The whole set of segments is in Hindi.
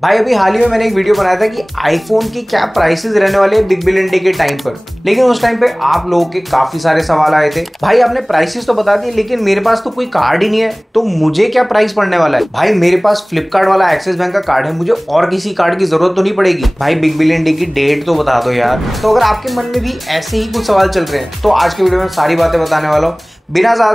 भाई, अभी हाल ही में मैंने एक वीडियो बनाया था कि आईफोन की क्या प्राइसेस रहने वाले हैं बिग बिलियन डे के टाइम पर। लेकिन उस टाइम पे आप लोगों के काफ़ी सारे सवाल आए थे। भाई, आपने प्राइसेस तो बता दिए, लेकिन मेरे पास तो कोई कार्ड ही नहीं है। तो मुझे क्या प्राइस पड़ने वाला है? भाई, मेरे पास फ्लिपकार्ट वाला एक्सिस बैंक का कार्ड है। मुझे और किसी कार्ड की ज़रूरत तो नहीं पड़ेगी। भाई बिग बिलियन डे की डेट तो बता दो यार। तो अगर आपके मन में भी ऐसे ही कुछ सवाल चल रहे हैं तो आज के वीडियो में सारी बातें बताने वाला हूँ। बिना ज़्यादा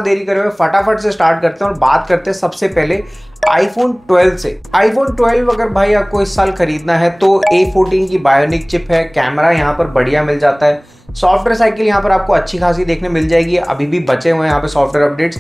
देरी करे हुए फटाफट से स्टार्ट करते हैं और बात करते हैं सबसे पहले आईफोन 12 से। आईफोन 12 अगर भाई आपको इस साल खरीदना है तो A14 की बायोनिक चिप है कैमरा यहाँ पर बढ़िया मिल जाता है। सॉफ्टवेयर साइकिल यहाँ पर आपको अच्छी खासी देखने मिल जाएगी। अभी भी बचे हुए हैं यहाँ पे सॉफ्टवेयर अपडेट्स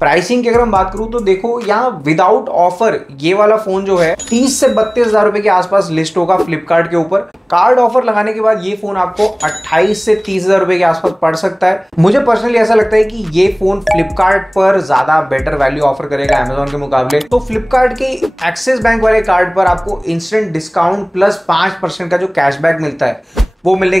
प्राइसिंग की अगर हम बात करूँ तो देखो यहाँ विदाउट ऑफ़र ये वाला फ़ोन जो है, तीस से बत्तीस हज़ार रुपए के आसपास लिस्ट होगा फ्लिपकार्ट के ऊपर। कार्ड ऑफ़र लगाने के बाद ये फ़ोन आपको 28 से तीस हज़ार रुपए के आसपास पड़ सकता है। मुझे पर्सनली ऐसा लगता है कि ये फ़ोन फ्लिपकार्ट पर ज़्यादा बेटर वैल्यू ऑफ़र करेगा अमेजोन के मुकाबले। तो फ्लिपकार्ट के एक्सिस बैंक वाले कार्ड पर आपको इंस्टेंट डिस्काउंट प्लस पाँच परसेंट का जो कैशबैक मिलता है, वो मिलने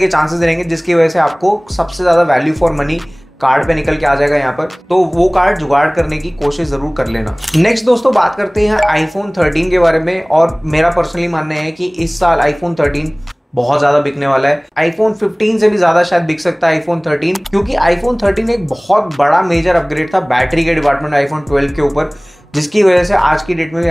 के चांसेस रहेंगे, जिसकी वजह से आपको सबसे ज़्यादा वैल्यू फॉर मनी कार्ड पे निकल के आ जाएगा यहाँ पर। तो वो कार्ड जुगाड़ करने की कोशिश ज़रूर कर लेना। नेक्स्ट दोस्तों, बात करते हैं आईफोन 13 के बारे में और मेरा पर्सनली मानना है कि इस साल आईफोन 13 बहुत ज़्यादा बिकने वाला है। आईफोन 15 से भी ज़्यादा शायद बिक सकता है आईफोन 13 क्योंकि आईफोन 13 एक बहुत बड़ा मेजर अपग्रेड था बैटरी के डिपार्टमेंट आईफोन 12 के ऊपर, जिसकी वजह से आज की डेट में भी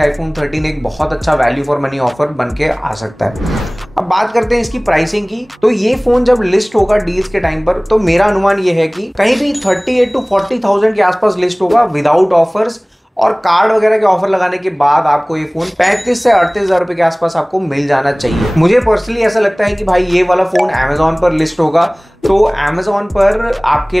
आईफोन 13 एक बहुत अच्छा वैल्यू फॉर मनी ऑफ़र बन के आ सकता है। बात करते हैं इसकी प्राइसिंग की तो ये फ़ोन जब लिस्ट होगा डील्स के टाइम पर तो मेरा अनुमान ये है कि कहीं भी 38 टू 40,000 के आसपास लिस्ट होगा विदाउट ऑफर्स और कार्ड वगैरह के ऑफ़र लगाने के बाद आपको ये फ़ोन 35 से अड़तीस हज़ार रुपए के आसपास आपको मिल जाना चाहिए। मुझे पर्सनली ऐसा लगता है कि भाई ये वाला फ़ोन अमेजोन पर लिस्ट होगा। तो अमेजोन पर आपके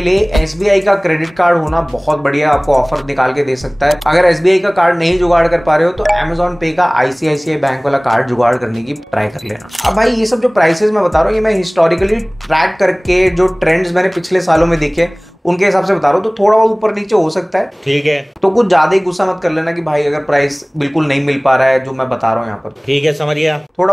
लिए SBI का क्रेडिट कार्ड होना बहुत बढ़िया आपको ऑफ़र निकाल के दे सकता है। अगर SBI का कार्ड नहीं जुगाड़ कर पा रहे हो तो अमेजोन पे का आईसीआईसीआई बैंक वाला कार्ड जुगाड़ करने की ट्राई कर लेना। अब भाई ये सब जो प्राइसेस मैं बता रहा हूँ, ये मैं हिस्टोरिकली ट्रैक करके जो ट्रेंड्स मैंने पिछले सालों में देखे उनके हिसाब से बता रहा हूँ तो थोड़ा बहुत ऊपर नीचे हो सकता है। ठीक है। तो कुछ ज़्यादा ही गुस्सा मत कर लेना कि भाई अगर प्राइस बिल्कुल नहीं मिल पा रहा है जो मैं बता रहा हूँ यहाँ पर। ठीक है समझ गया थोड़ा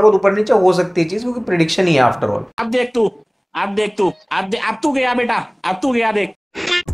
बहुत ऊपर नीचे हो सकती है चीज़ क्योंकि प्रिडिक्शन ही है आफ्टर ऑल अब देख तू अब देख तू अब अब तू गया बेटा अब तू गया देख।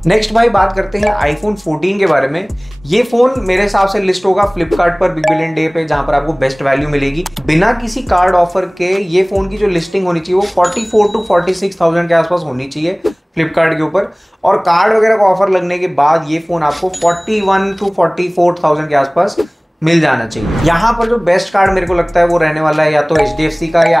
नेक्स्ट भाई बात करते हैं आईफोन 14 के बारे में। ये फ़ोन मेरे हिसाब से लिस्ट होगा फ्लिपकार्ट पर बिग बिलियन डे पे जहाँ पर आपको बेस्ट वैल्यू मिलेगी। बिना किसी कार्ड ऑफ़र के ये फ़ोन की जो लिस्टिंग होनी चाहिए वो 44 टू 46,000 के आसपास होनी चाहिए। फ्लिपकार्ट के ऊपर। और कार्ड वगैरह का ऑफ़र लगने के बाद ये फ़ोन आपको 41 टू 44,000 के आसपास मिल जाना चाहिए। यहाँ पर जो बेस्ट कार्ड मेरे को लगता है वो रहने वाला है या तो HDFC का या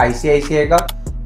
आईसीआईसीआई का।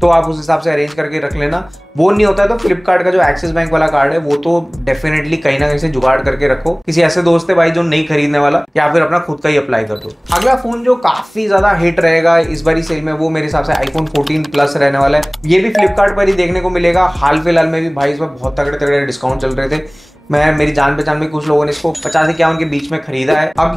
तो आप उस हिसाब से अरेंज करके रख लेना। वो नहीं होता है तो फ्लिपकार्ट का जो एक्सिस बैंक वाला कार्ड है, वो तो डेफिनेटली कहीं ना कहीं से जुगाड़ करके रखो। किसी ऐसे दोस्त है भाई जो नहीं खरीदने वाला, या फिर अपना खुद का ही अप्लाई कर दो। अगला फ़ोन जो काफ़ी ज़्यादा हिट रहेगा इस बारी सेल में, वो मेरे हिसाब से आईफोन 14 प्लस रहने वाला है। ये भी फ्लिपकार्ट पर ही देखने को मिलेगा। हाल फ़िलहाल में भी भाई इसमें बहुत तगड़े तगड़े डिस्काउंट चल रहे थे। मैं, मेरी जान पहचान में कुछ लोगों ने इसको पचास इक्यावन के बीच में खरीदा है। अब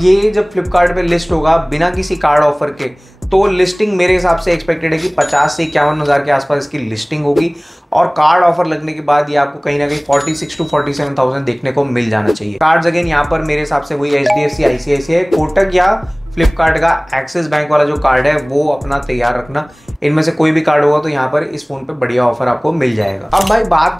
ये जब फ्लिपकार्ट लिस्ट होगा, बिना किसी कार्ड ऑफ़र के तो लिस्टिंग मेरे हिसाब से एक्सपेक्टेड है कि पचास से इक्यावन हज़ार के आसपास इसकी लिस्टिंग होगी। और कार्ड ऑफ़र लगने के बाद ये आपको कहीं ना कहीं forty six to forty seven thousand देखने को मिल जाना चाहिए। कार्ड अगेन यहाँ पर मेरे हिसाब से वही H D F C ICICI Kotak या फ्लिपकार्ट का एक्सिस बैंक वाला जो कार्ड है, वो अपना तैयार रखना। इनमें से कोई भी कार्ड होगा तो यहाँ पर इस फ़ोन पे बढ़िया ऑफ़र आपको मिल जाएगा। अब भाई बात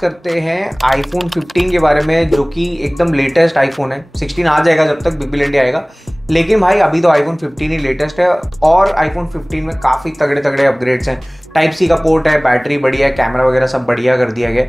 करते हैं आईफोन 15 के बारे में, जो कि एकदम लेटेस्ट आईफोन है। 16 आ जाएगा जब तक बिग बिलियन आएगा। लेकिन भाई अभी तो आईफोन 15 ही लेटेस्ट है और आईफोन 15 में काफ़ी तगड़े तगड़े अपग्रेड्स हैं। टाइप सी का पोर्ट है बैटरी बढ़िया है कैमरा वगैरह सब बढ़िया कर दिया गया।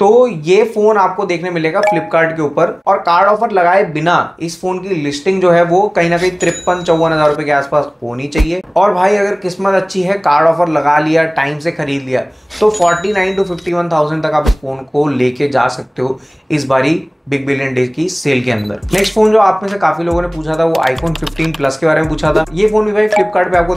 तो ये फ़ोन आपको देखने मिलेगा फ्लिपकार्ट के ऊपर और कार्ड ऑफ़र लगाए बिना इस फ़ोन की लिस्टिंग जो है वो कहीं ना कहीं तिरपन चौवन हज़ार रुपए के आसपास होनी चाहिए। और भाई अगर किस्मत अच्छी है कार्ड ऑफ़र लगा लिया टाइम से खरीद लिया तो 49 टू 51,000 तक आप इस फ़ोन को लेके जा सकते हो इस बारी बिग बिलियन डे की सेल के अंदर। नेक्स्ट फ़ोन जो आप में से काफ़ी लोगों ने पूछा था वो आईफोन 15 प्लस के बारे में पूछा था। ये फ़ोन भी भाई फ्लिपकार्ट आपको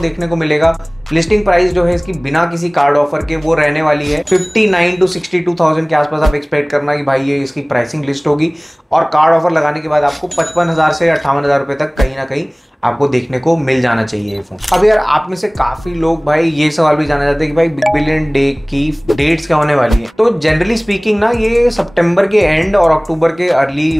देखने को मिलेगा। लिस्टिंग प्राइस जो है इसकी बिना किसी कार्ड ऑफ़र के वो रहने वाली है। 59 टू 62,000 के आसपास आप एक्सपेक्ट करना कि भाई ये इसकी प्राइसिंग लिस्ट होगी। और कार्ड ऑफ़र लगाने के बाद आपको पचपन से अट्ठावन तक कहीं ना कहीं आपको देखने को मिल जाना चाहिए ये फ़ोन अब यार आप में से काफ़ी लोग भाई ये सवाल भी जाना चाहते हैं कि भाई बिग बिलियन डे की डेट्स क्या होने वाली है? तो जनरली स्पीकिंग ना, ये सितंबर के एंड और अक्टूबर के अर्ली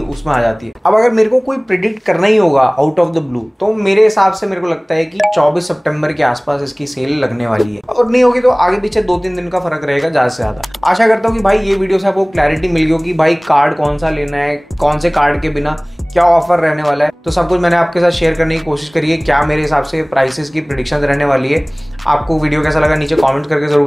उसमें आ जाती है। अब अगर मेरे को कोई प्रिडिक्ट करना ही होगा आउट ऑफ़ द ब्लू तो मेरे हिसाब से मेरे को लगता है कि 24 सितंबर के आसपास इसकी सेल लगने वाली है। और नहीं होगी तो आगे पीछे दो तीन दिन का फ़र्क रहेगा ज़्यादा से ज़्यादा। आशा करता हूँ कि भाई ये वीडियो से आपको क्लैरिटी मिल गई होगी भाई कार्ड कौन सा लेना है, कौन से कार्ड के बिना। क्या ऑफ़र रहने वाला है? तो सब कुछ मैंने आपके साथ शेयर करने की कोशिश करी है, क्या मेरे हिसाब से प्राइसेस की प्रिडिक्शन रहने वाली है, आपको वीडियो कैसा लगा नीचे कमेंट करके ज़रूर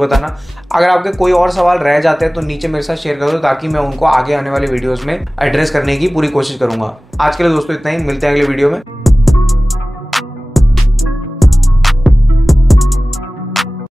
बताना। अगर आपके कोई और सवाल रह जाते हैं तो नीचे मेरे साथ शेयर कर दो, ताकि मैं उनको आगे आने वाले वीडियोज़ में एड्रेस करने की पूरी कोशिश करूँगा। आज के लिए दोस्तों इतना ही, मिलते हैं अगले वीडियो में।